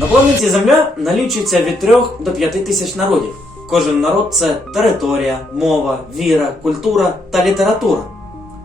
На планеті Земля налічується від 3 до 5 тисяч народів. Кожен народ це територія, мова, віра, культура та література.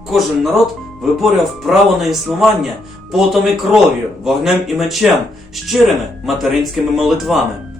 Кожен народ виборював право на існування потом і кров'ю, вогнем і мечем, щирими материнськими молитвами.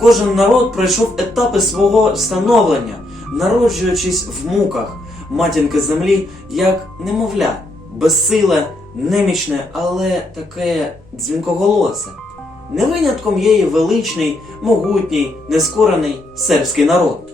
Кожен народ пройшов етапи свого становлення, народжуючись в муках матінки землі, як немовля, безсиле, немічне, але таке дзвінкоголосе. Не винятком є і величний, могутній, нескорений сербський народ.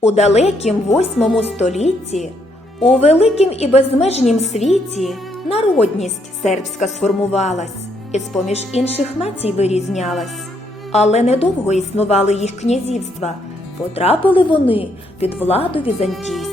У далекім восьмому столітті, у великім і безмежнім світі народність сербська сформувалась і з-поміж інших націй вирізнялась. Але недовго існували їх князівства, потрапили вони під владу візантійства.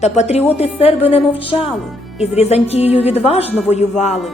Та патріоти серби не мовчали і з Візантією відважно воювали.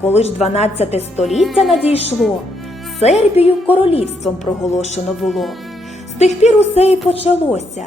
Коли ж 12 століття надійшло, Сербію королівством проголошено було. З тих пір усе і почалося.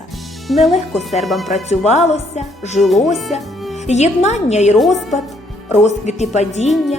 Нелегко сербам працювалося, жилося, єднання і розпад, розквіт і падіння,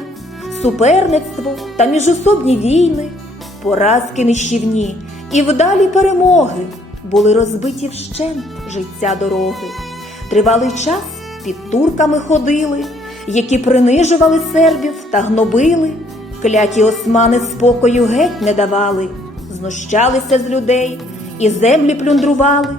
суперництво та міжособні війни, поразки нищівні і вдалі перемоги були розбиті вщент життя дороги. Тривалий час під турками ходили, які принижували сербів та гнобили, кляті османи спокою геть не давали, знущалися з людей і землі плюндрували.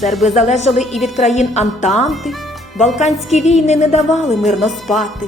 Серби залежали і від країн Антанти, Балканські війни не давали мирно спати,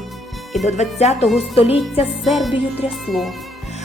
і до ХХ століття Сербію трясло.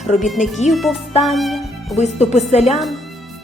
Робітників повстання, виступи селян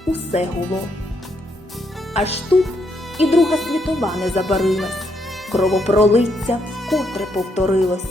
усе гуло. Аж тут і Друга світова не забарилась, кровопролиття вкотре повторилось.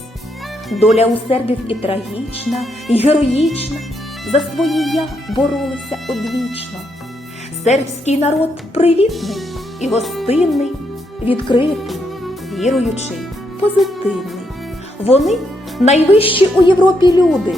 Доля у сербів і трагічна, і героїчна, за своє я боролися одвічно. Сербський народ привітний і гостинний, відкритий, віруючий, позитивний. Вони найвищі у Європі люди,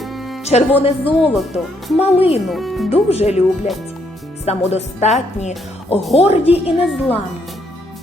червоне золото, малину дуже люблять, самодостатні, горді і незламні.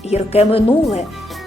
Гірке минуле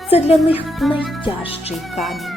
це для них найтяжчий камінь.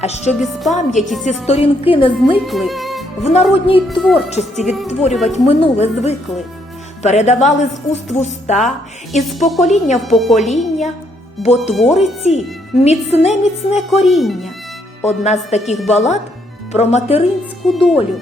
А щоб із пам'яті ці сторінки не зникли, в народній творчості відтворювать минуле звикли, передавали з уст в уста і з покоління в покоління, бо твори ці міцне міцне коріння. Одна з таких балад про материнську долю,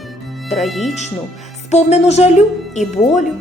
трагічну, сповнену жалю і болю.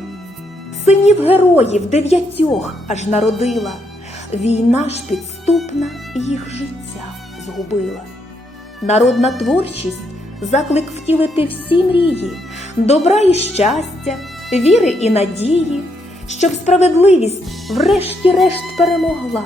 Синів героїв дев'ятьох аж народила, війна ж підступна їх життя згубила. Народна творчість заклик втілити всі мрії, добра і щастя, віри і надії, щоб справедливість врешті-решт перемогла,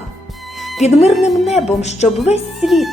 під мирним небом, щоб весь світ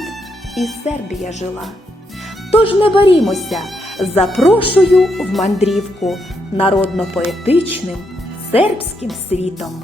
і Сербія жила. Тож не барімося, запрошую в мандрівку народно-поетичним сербським світом.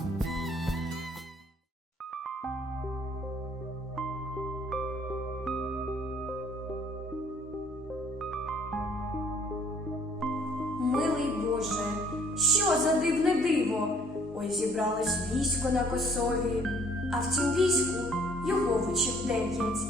Милий Боже, що за дивне диво? Ой, зібралось військо на косові, а в цім війську Юговичів дев'ять,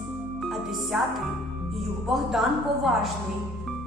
а десятий Юг Богдан поважний.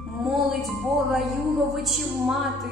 Молить Бога Юговичів мати,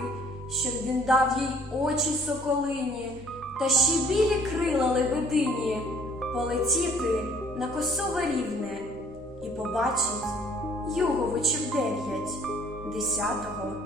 щоб він дав їй очі соколині, та ще білі крила лебедині, полетіти на косове рівне і побачить Юговичів дев'ять, десятого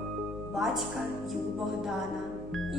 батька Юг Богдана.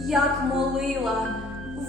Як молила,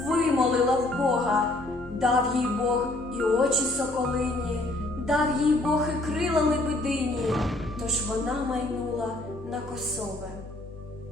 вимолила в Бога, дав їй Бог і очі соколині, дав їй Бог і крила лебедині, тож вона майнула на косове.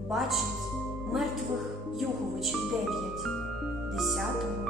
Бачить мертвих Юговичів дев'ять, десятого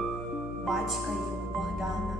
батька Юг Богдана.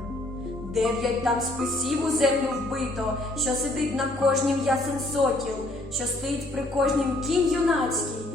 Дев'ять там списів у землю вбито, що сидить на кожнім ясен сокіл, що стоїть при кожнім кінь юнацький,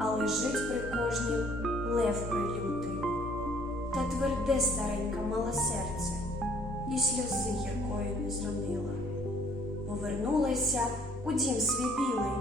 а лежить при кожнім лев прилютий. Та тверде старенька мала серце, і сльози гіркою не зронила. Повернулася у дім свій білий,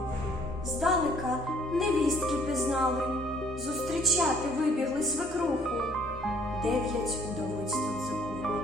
здалека невістки пізнали, зустрічати вибігли свекруху. дев'ять удовиць тут закувало.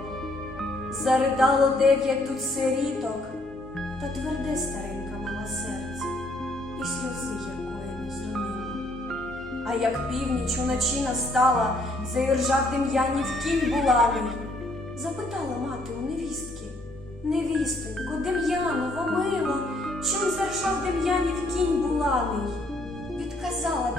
Заридало дев'ять тут сиріток, та тверде старенька мала серце, і сльози якої не зронила. А як північ уночі настала, заіржав Дем'янів кінь буланий. Запитала мати у невістки, невістонько, Дем'янова мила, чим заржав Дем'янів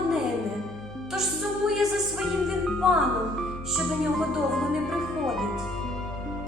Дем'янова нене, тож сумує за своїм він паном, що до нього довго не приходить.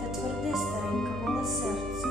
Та тверде старенька мала серце,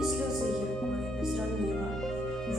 і сльози гіркої не зронила.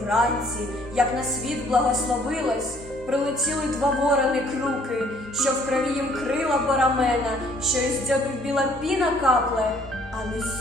Вранці, як на світ благословилось, прилетіли два ворони круки, що в крові їм крила порамена, що із дзьобів біла піна капле, а несуть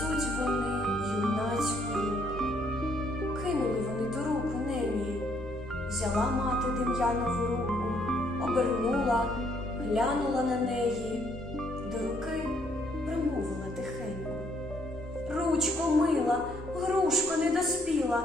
Дем'янову руку, обернула, глянула на неї, до руки примовила тихенько. Ручко мила, грушко не доспіла,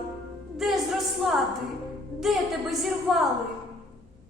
де зросла ти, де тебе зірвали?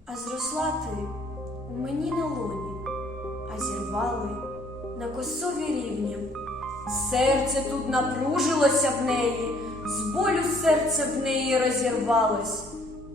А зросла ти мені на лоні, а зірвали на косові рівні. Серце тут напружилося в неї, з болю серце в неї розірвалось.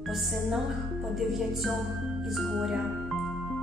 По синах по дев'ятьох із горя,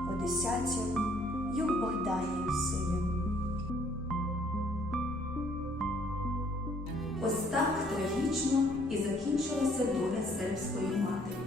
по десятім юг Богданів сивім. Ось так трагічно і закінчилася доля сербської матері.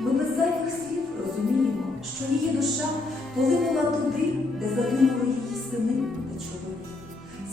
Ми без зайвих слів розуміємо, що її душа полинула туди, де загинули її сини та чоловік.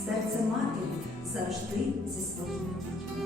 Серце матері завжди зі своїми дітьми.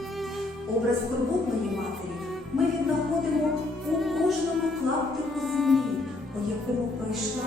Образ турботної матері ми віднаходимо у кожному клаптику землі, по якому пройшла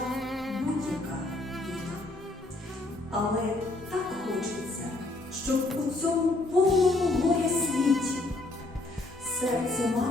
будь-яка війна. Але так хочеться, щоб у цьому повному горя світі серце спокій